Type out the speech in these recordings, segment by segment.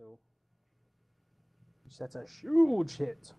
two. That's a huge hit.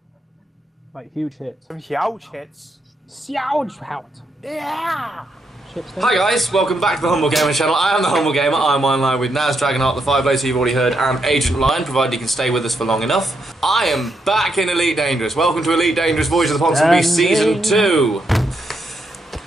Like huge hit. Some huge hits. Huge hit. Yeah. Hi guys, welcome back to the Humble Gamer channel. I am the Humble Gamer. I'm online with Naz, Dragonheart, the Fire Blades who you've already heard, and Agent Lion, provided you can stay with us for long enough. I am back in Elite Dangerous. Welcome to Elite Dangerous Voyage of the Ponsonby Dang. Season 2.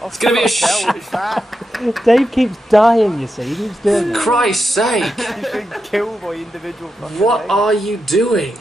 It's gonna be a sh- Dave keeps dying, you see. He keeps doing it. Christ's sake, You've been killed by individual fucking what names. are you doing?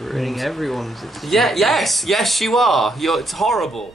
ruining everyone's. It's Yeah, yes, yes you are. You're, it's horrible.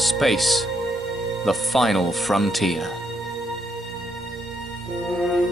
Space, the final frontier.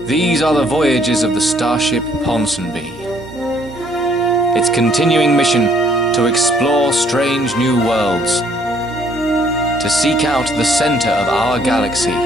These are the voyages of the starship Ponsonby. Its continuing mission to explore strange new worlds, to seek out the center of our galaxy,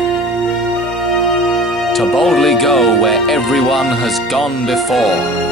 to boldly go where everyone has gone before.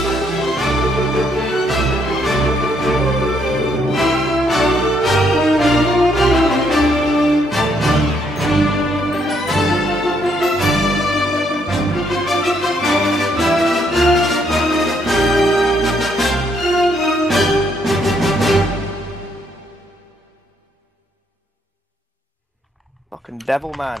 Fucking devil man.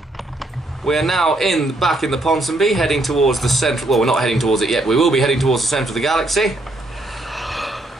We are now in back in the Ponsonby, heading towards the centre. Well, we're not heading towards it yet. We will be heading towards the centre of the galaxy.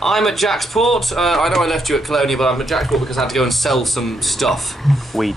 I'm at Jaques Port. Uh, I know I left you at Colonia, but I'm at Jaques Port because I had to go and sell some stuff. Weed.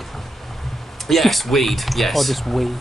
Yes, weed. Yes. Or just we.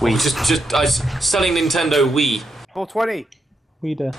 Weed. just, just I was selling Nintendo Wii. 420. Weeder.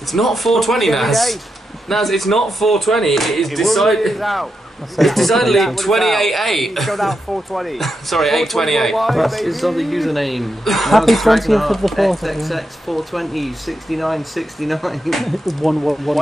It's not 420, Every Naz. Naz, it's not 420. It is It it is decided. Out. It's decidedly That was out. 28.8. It's gone out 420. Sorry, 828. That's baby. his other username. Happy Naz 20th of the fourth, XXX 420 69 69 One, one, one,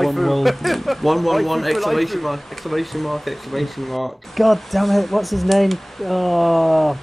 one 111 exclamation mark exclamation mark exclamation mark. God damn it! What's his name? Oh,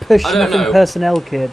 push nothing personnel kid.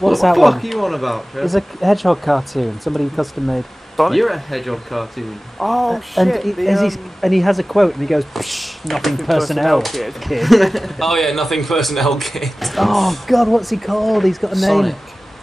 What's what that the fuck one? are you on about, Trev? It's a hedgehog cartoon. Somebody custom made. Sonic? You're a hedgehog cartoon. Oh shit. And he, the, as he's, um, and he has a quote, and he goes, Psh, "Nothing personnel, personnel kid." Oh yeah, nothing personnel kit. oh God, what's he called? He's got a name. Sonic.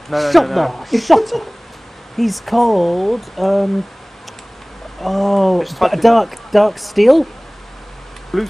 no, no, Shut no, no. up! Shut up! He's called um. Oh, Just type but dark, dark steel, Blue,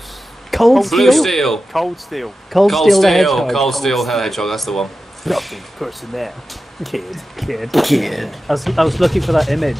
cold Blue steel, Steel. cold steel. cold, Cold steel, the Steel. hedgehog. Cold Steel Hedgehog, that's the one. Nothing personnel. Kid. kid. Kid. I was, I was looking for that image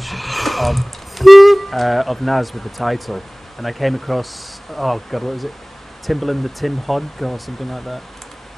of uh, of Naz with the title, and I came across oh god, what was it? Timberland the Tim Hog or something like that.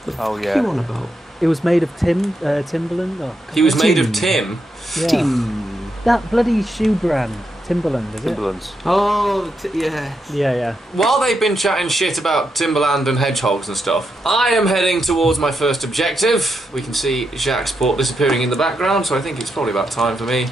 Oh What are you yeah. on about? It was made of Tim uh, Timberland. Oh, He was made of Tim. yeah. Team. That bloody shoe brand, Timberland, is it? Timberlands. Oh, t- yeah. Yeah, yeah. While they've been chatting shit about Timberland and hedgehogs and stuff, I am heading towards my first objective. We can see Jaques Port disappearing in the background, so I think it's probably about time for me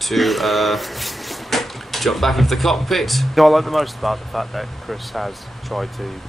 to uh, jump back into the cockpit. You know what I like the most about the fact that Chris has tried to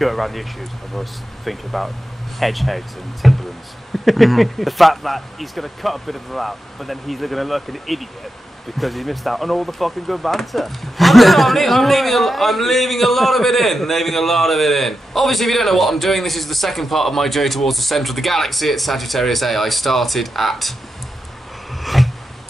go around the issues of us thinking about hedgehogs and Timberlands. the fact that he's going to cut a bit of them out, but then he's going to look an idiot because he missed out on all the fucking good banter. I'm, I'm, le- I'm leaving. A, I'm leaving a lot of it in. Leaving a lot of it in. Obviously, if you don't know what I'm doing, this is the second part of my journey towards the centre of the galaxy at Sagittarius A. I started at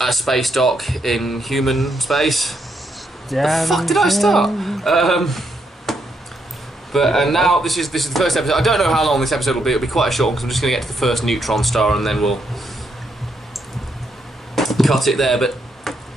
a space dock in human space. Damn the fuck did I start? Um, But and now this is this is the first episode. I don't know how long this episode will be. It'll be quite a short because I'm just going to get to the first neutron star and then we'll cut it there. But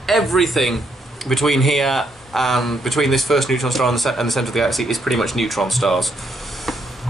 everything between here and between this first neutron star and the, and the center of the galaxy is pretty much neutron stars.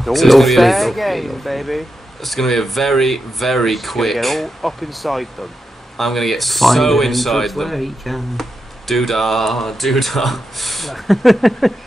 All So it's gonna be a- fair game, baby. It's going to be a very very Gonna quick. Get all up inside them. I'm going to get Find so inside entrance where them. he can. Doodah, doodah.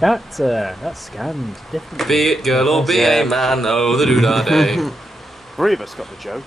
That uh, that scanned differently. Be it girl or be Yeah. a man, oh the doodah day. Three of us got the joke.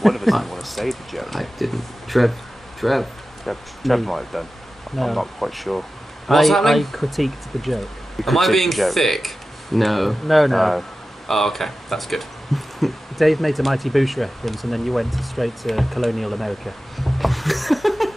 One of us didn't want to say the joke. I didn't. Trev. Trev. Trev, Trev Me. might have done. No. I'm not quite sure. What's I, I happening? critiqued the joke. We Am I critiqued being joke. thick? No. No, no. No. Oh, okay, that's good. Dave made a Mighty Boosh reference, and then you went straight to colonial America.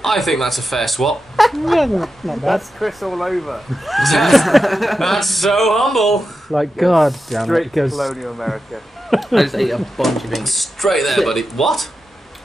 I think that's a fair swap. yeah, not bad. That's Chris all over. That's so humble. Like, God damn it. Straight It goes, colonial America. I just ate a bunch of things. Straight there, buddy. What?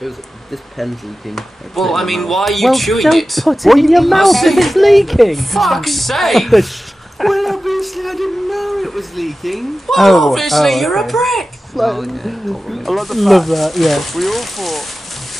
It was this pen's leaking. It's Well, I mean, mouth. why are you well, chewing don't it? put it in your mouth if it's leaking. Fuck's sake! Well, obviously I didn't know it was leaking. Well, Oh, obviously oh, you're a okay. prick. Well, oh, yeah, probably. I love the Love that, yeah. we all thought.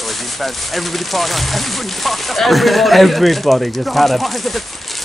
Oh, is he fence? Everybody parked out. Everybody parked out. Everybody just had a Behind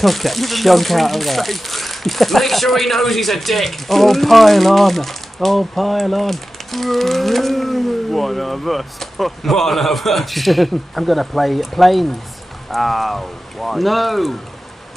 took a chunk out of that. Make sure he knows he's a dick. Oh, pile on. Oh, pile on. One of us. One of us. I'm going to play planes. Ow. Why? No.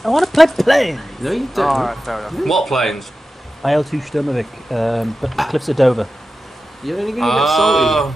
I want to play planes. No, you don't. Alright, fair enough. What planes? IL2 Sturmovik, um, but the Cliffs of Dover. You're only going to get salty. Oh,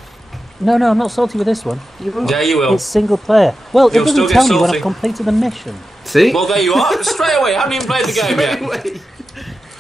No, no, I'm not salty with this one. You won't. yeah, you will. It's single player. Well, You'll it still doesn't get tell me when salty. I've completed the mission. See? Well, there you are. Straight away. I haven't even played the game yet. Wait.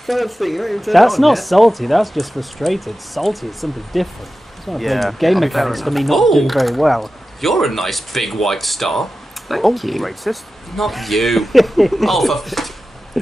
First thing, you don't even turn That's on not yet. salty, that's just frustrated. Salty is something different. It's one of Yeah. the game oh, Okay, mechanics fair for me not enough. doing very well. You're a nice big white star. Thank Oh, you. racist. Not you. oh, for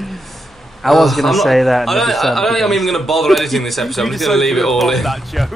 I was Ugh, going I'm to not- say that. I don't, I, I don't think I'm even going to bother editing this episode. I'm just going to leave it all opened in. up That joke.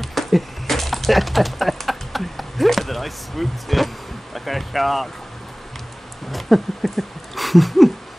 and then I swooped in like a shark.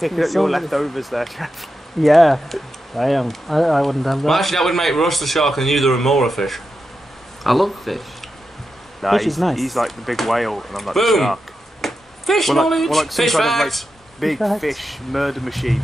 Picking up your leftovers there, Trev. Yeah, I am. I, I wouldn't have Well, that. actually, that would make Russ the shark and you the remora fish. I love fish. Nah, Fish he's, is nice. He's like the big whale, and I'm like Boom. the shark. Fish Well, like- knowledge. well, like some fish kind of, like- facts. Big Facts. fish murder machine.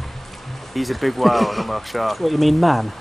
He's a big whale, and I'm a shark. What do you mean, man?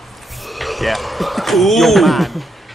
Yeah. Ooh, Your man.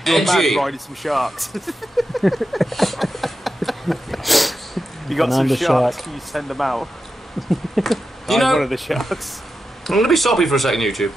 Your edgy. man riding some sharks. you got And some sharks, shark. you send them out. You I'm know- one of the sharks. I'm going to be soppy for a second, YouTube.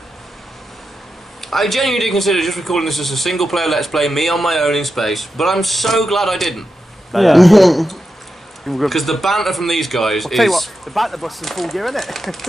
I genuinely did consider just recording this as a single player Let's Play, me on my own in space, but I'm so glad I didn't. Yeah. Because the banter from these guys I'll tell you is. what, the banter bus is full gear, isn't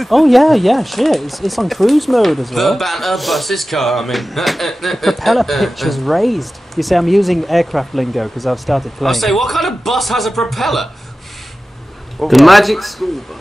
it? oh yeah, yeah, shit. It's, it's on cruise mode as well. The banter bus is coming. Propeller pitch is raised. You see, I'm using aircraft lingo because I've started playing. I say, what kind of bus has a propeller? Well, The we- magic school bus.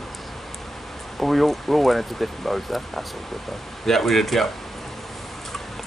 well, we, all, we all went into different modes there. That's all good though. Yeah, we did, yeah.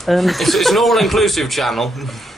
Um, It's, it's an all inclusive channel.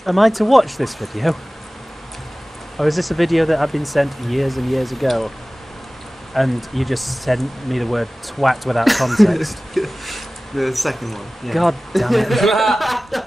am I to watch this video? Or is this a video that I've been sent years and years ago? And you just sent me the word twat without context. The second one. Yeah. God damn it.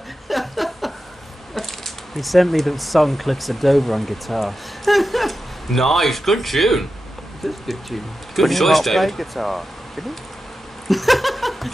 He sent me the song Cliffs of Dover on guitar. nice, good tune. This is a good tune. Good Can you choice, not play David. guitar? Can you?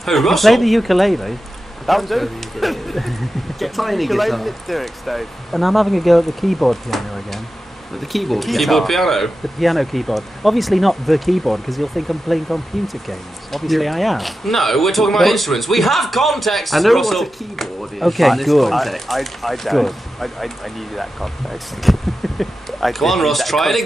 Who, You Russell? play the ukulele, That'll do. Get tiny Ukulele guitar. lyrics, Dave. and I'm having a go at the keyboard piano again. The keyboard. Keyboard. Keyboard piano. The piano keyboard. Obviously not the keyboard, because you'll think I'm playing computer games. Obviously Yeah. I am. No, we're talking about Well- instruments. We have context, I know Russell. what a keyboard is. Okay, in this good. I, context. I, I don't. Good. I, I, I needed that context. I Go did on, need Ross, that try it context.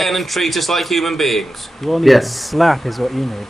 again and treat us like human beings. You only Yeah. need slap is what you need.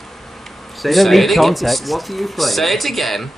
Say, You don't Say need it again. context. What are you playing? Say it again.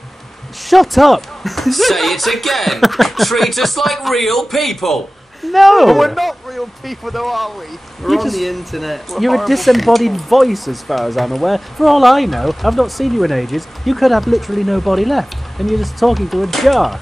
Shut up! Say it again. treat us like real people. No! But we're not real people, though, are we? We're You on just- the internet. You're a horrible disembodied voice as far as I'm aware. For all I know, I've not seen you in ages. You could have literally no body left, and you're just talking to a jar.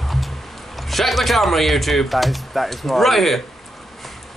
Check the camera, YouTube. That is, that is right. Right here.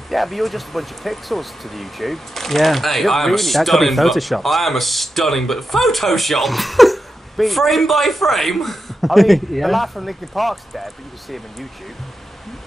Yeah, but you're just a bunch of pixels to the YouTube. Yeah. Hey, You're I am a really- That could be stunning. I am a stunning, but Photoshop. mean, Frame by frame. I mean Yeah. the lad from Linkin Park's dead, but you can see him on YouTube.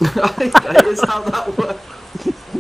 that is how that works.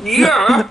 Yeah.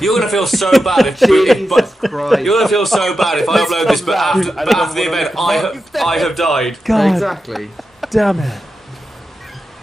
You're gonna feel so bad if, if Jesus but Christ. you're gonna feel so bad if I upload this, but after, but after the event, I have I have died. God Exactly. damn it.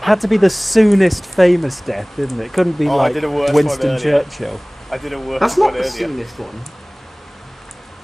Had to be the soonest famous death, didn't it? Couldn't be Oh, I like did a worse Winston earlier. Churchill. I did a worse That's one not the earlier. soonest one.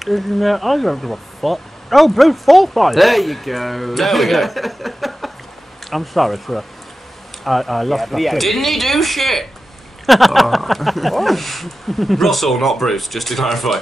Isn't it? I don't give a fuck. Oh, Bruce Forsyth! There you go. There we go. I'm sorry, sir. I, I lost but my yeah. Didn't he do shit? Oh. Russell, not Bruce, just to clarify.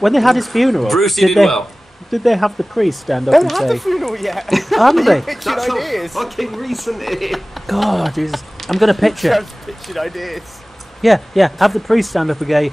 When they had his funeral, Brucey did did they, well. Did they have the priest stand up They and haven't had the funeral yet. "Haven't they?" Pitching That's ideas. fucking recent it is. God, Jesus! I'm gonna picture. Sam's pitching ideas. Yeah, yeah. Have the priest stand up and go,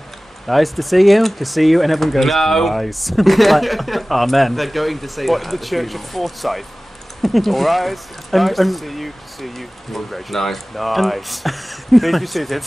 "Nice to see you, to see you," and everyone goes, No. "Nice." like, Amen. They're going to say What that in the Church of funeral. Forsyth? All right. Nice and- to see you. To see you. Congratulations. Nice. Nice. Thank you, Susan.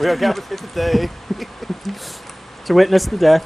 We are gathered here today. To witness the death.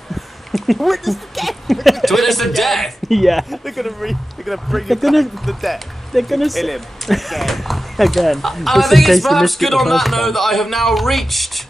Witness the death. To witness the death. yeah, They're gonna re- They're gonna bring They're him gonna- back the dead. they're gonna Kill say him again. again. And I think it's they perhaps good on that note that I have now reached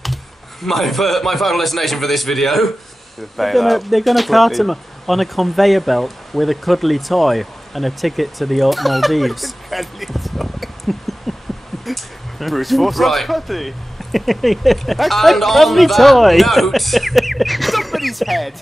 my my final destination for this video. They're gonna, they're gonna cart him on a conveyor belt with a cuddly toy and a ticket to the Maldives. Bruce Forsyth Right. Cuddy. And on Lovely that toy. note, Somebody's head.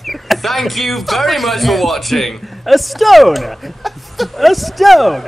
thank you very much for watching. a stone! A stone!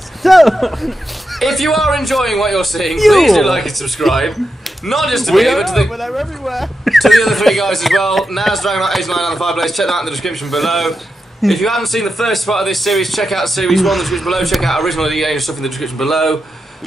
stone! If you are enjoying what you're seeing, You. please do like and subscribe. Not just to We me, are, but to the but they're everywhere. to the other three guys as well. Naz, Dragonheart, 89 on the Fire Blades. Check that out in the description below. If you haven't seen the first part of this series, check out series one in the description below. Check out original Elite Dangerous stuff in the description below.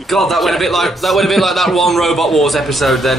God, that went a bit like that went a bit like that one Robot Wars episode. Then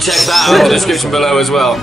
check that out in the description below as well.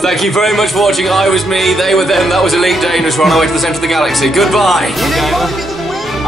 Thank you very much for watching. I was me, they were them. That was Elite Dangerous. We're on our way to the centre of the galaxy. Goodbye.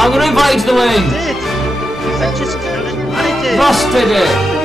I'm going to invite you to the wing. I Ross did it.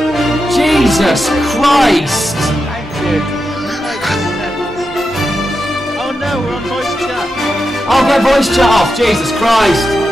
Jesus Christ. Oh no, we're on voice chat. I'll get voice chat off. Jesus Christ.